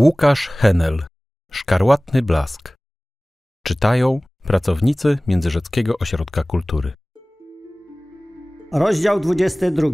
Łukasz Henel Szkarłatny Blask Czytają pracownicy Międzyrzeckiego Ośrodka Kultury Rozdział 22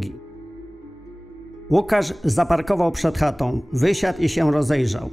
Łukasz zaparkował przed chatą, wysiadł i się rozejrzał.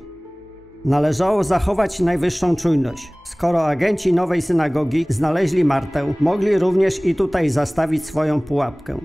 Należało zachować najwyższą czujność. Skoro agenci nowej synagogi znaleźli Martę, mogli również i tutaj zastawić swoją pułapkę.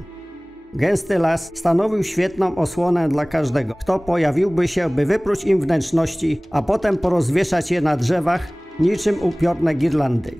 Gęsty las stanowił świetną osłonę dla każdego, kto pojawiłby się, by wypróć im wnętrzności, a potem porozwieszać je na drzewach niczym upiorne girlandy.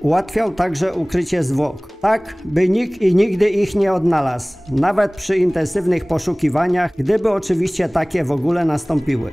Ułatwiał także ukrycie zwłok, tak by nikt i nigdy ich nie odnalazł, nawet przy intensywnych poszukiwaniach, gdyby oczywiście takie w ogóle nastąpiły.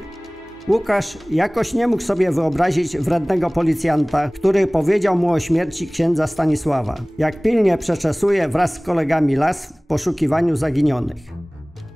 Łukasz jakoś nie mógł sobie wyobrazić wrednego policjanta, który powiedział mu o śmierci księdza Stanisława, jak pilnie przeczesuje wraz z kolegami las w poszukiwaniu zaginionych.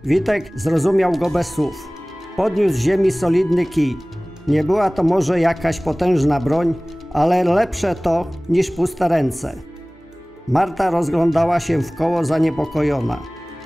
Witek zrozumiał go bez słów. Podniósł z ziemi solidny kij. Nie była to może jakaś potężna broń, ale lepsze to niż puste ręce. Marta rozglądała się w koło zaniepokojona.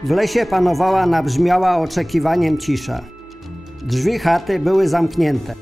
W lesie panowała nabrzmiała oczekiwaniem cisza. Drzwi chaty były zamknięte.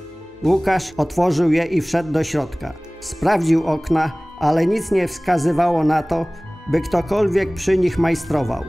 Łukasz otworzył je i wszedł do środka. Sprawdził okna, ale nic nie wskazywało na to, by ktokolwiek przy nich majstrował.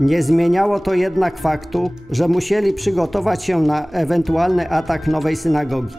Nie zmieniało to jednak faktu, że musieli przygotować się na ewentualny atak nowej synagogi.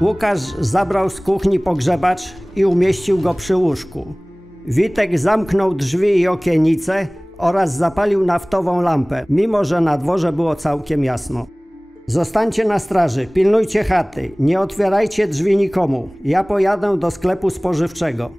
Łukasz zabrał z kuchni pogrzebacz i umieścił go przy łóżku. Witek zamknął drzwi i okienice oraz zapalił naftową lampę, mimo że na dworze było całkiem jasno. Zostańcie na straży, pilnujcie chaty, nie otwierajcie drzwi nikomu. Ja pojadę do sklepu spożywczego.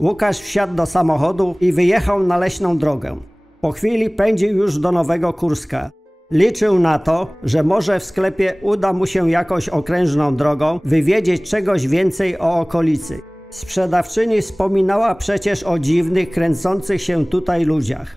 Łukasz wsiadł do samochodu i wyjechał na leśną drogę. Po chwili pędził już do Nowego Kurska. Liczył na to, że może w sklepie uda mu się jakoś okrężną drogą wywiedzieć czegoś więcej o okolicy. Sprzedawczyni wspominała przecież o dziwnych, kręcących się tutaj ludziach.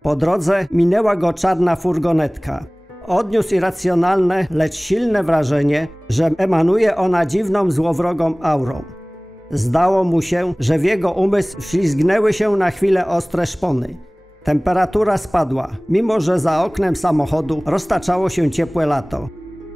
Po drodze minęła go czarna furgonetka. Odniósł irracjonalne, lecz silne wrażenie, że emanuje ona dziwną, złowrogą aurą. Zdało mu się, że w jego umysł ślizgnęły się na chwilę ostre szpony. Temperatura spadła, mimo że za oknem samochodu roztaczało się ciepłe lato.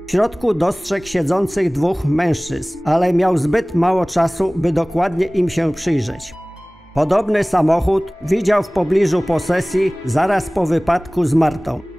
W środku dostrzegł siedzących dwóch mężczyzn, ale miał zbyt mało czasu, by dokładnie im się przyjrzeć. Podobny samochód widział w pobliżu posesji zaraz po wypadku z Martą.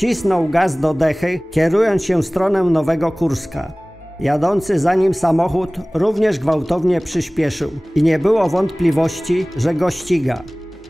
Wcisnął gaz do dechy, kierując się w stronę Nowego Kurska. Jadący za nim samochód również gwałtownie przyspieszył i nie było wątpliwości, że go ściga.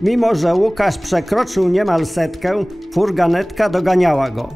Mimo, że Łukasz przekroczył niemal setkę, furganetka doganiała go.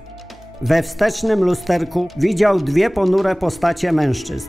We wstecznym lusterku widział dwie ponure postacie mężczyzn.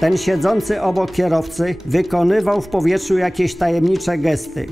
Ten siedzący obok kierowcy wykonywał w powietrzu jakieś tajemnicze gesty.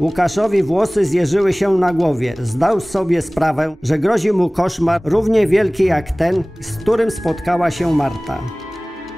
Łukaszowi włosy zjeżyły się na głowie. Zdał sobie sprawę, że grozi mu koszmar równie wielki jak ten, z którym spotkała się Marta.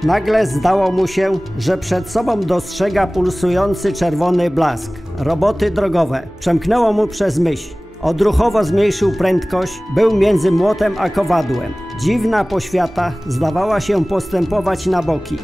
Nagle zdało mu się, że przed sobą dostrzega pulsujący czerwony blask. Roboty drogowe. Przemknęło mu przez myśl. Odruchowo zmniejszył prędkość, był między młotem a kowadłem. Dziwna poświata zdawała się postępować na boki.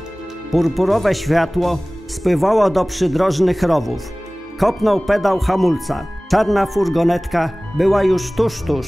Purpurowe światło spływało do przydrożnych rowów. Kopnął pedał hamulca. Czarna furgonetka była już tuż, tuż.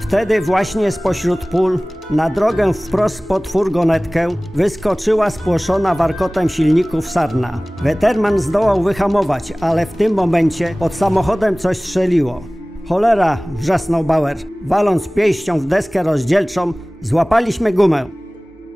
Wtedy właśnie spośród pól na drogę wprost pod furgonetkę wyskoczyła spłoszona warkotem silników sarna. Weterman zdołał wyhamować, ale w tym momencie pod samochodem coś strzeliło. Cholera, wrzasnął Bauer. Waląc pięścią w deskę rozdzielczą, złapaliśmy gumę.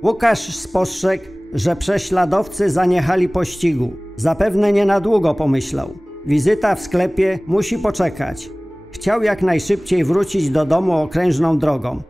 Łukasz spostrzegł, że prześladowcy zaniechali pościgu. Zapewne nie na długo pomyślał. Wizyta w sklepie musi poczekać. Chciał jak najszybciej wrócić do domu okrężną drogą.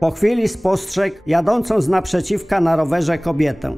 Po chwili spostrzegł jadącą z naprzeciwka na rowerze kobietę.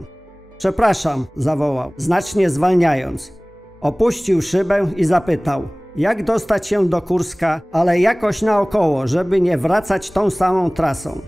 Przepraszam, zawołał, znacznie zwalniając. Opuścił szybę i zapytał, jak dostać się do Kurska, ale jakoś naokoło, żeby nie wracać tą samą trasą.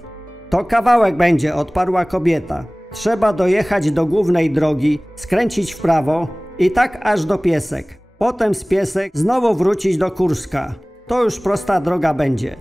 To kawałek będzie, odparła kobieta. Trzeba dojechać do głównej drogi, skręcić w prawo i tak aż do Piesek. Potem z Piesek znowu wrócić do Kurska. To już prosta droga będzie.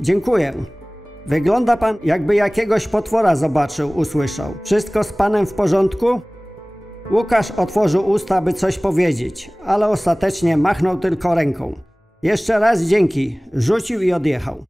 Dziękuję. Wygląda pan, jakby jakiegoś potwora zobaczył, usłyszał. Wszystko z panem w porządku? Łukasz otworzył usta, by coś powiedzieć, ale ostatecznie machnął tylko ręką. Jeszcze raz dzięki, rzucił i odjechał.